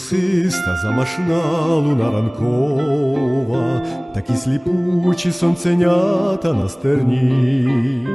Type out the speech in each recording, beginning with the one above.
голосиста, замашна луна ранкова, такі сліпучі сонценята на стерні.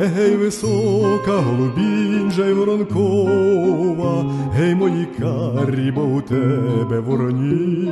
Егей, висока, голубінжа й воронкова, гей, мої карі, бо у тебе вороні.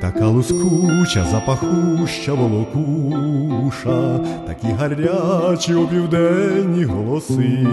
Така лускуча, запахуща волокуша, такі гарячі опівденні голоси,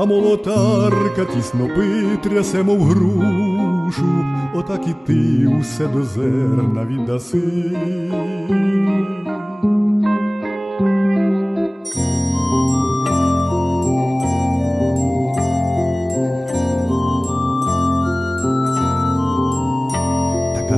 а молотарка тісно трясе, мов грушу, отак і ти усе до зерна віддаси.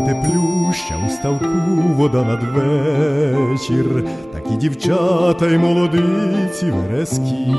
Теплюща у ставку вода надвечір, такі дівчата й молодиці верезкі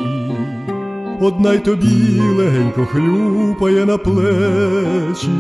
одна й тобі легенько хлюпає на плечі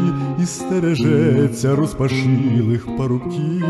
і стережеться розпашилих парубків.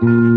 thank mm -hmm. you